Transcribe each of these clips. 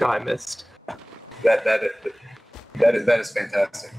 Oh, I missed. That that is that is that is fantastic.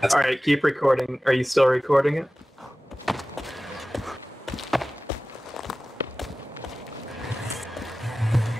That's All right, keep recording. Are you still recording it?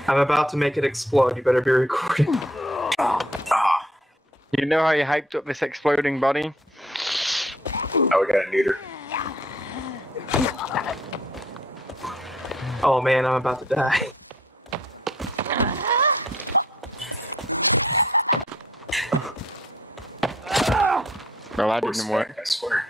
I'm about to make it explode. You better be recording. You know how you hyped up this exploding body? oh, we got a neuter. Oh man, I'm about to die. No, that Poor didn't work. Spike,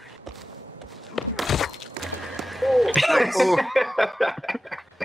I swear.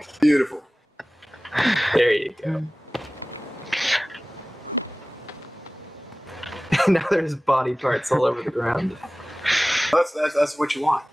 Beautiful. there you go. now there's body parts all over the ground. That's, that's that's what you want.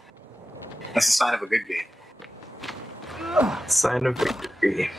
That's a sign of a good game. Sign of victory.